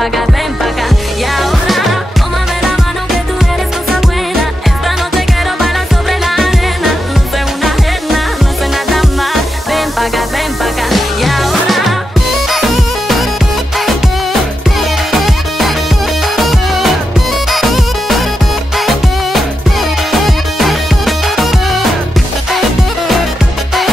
I got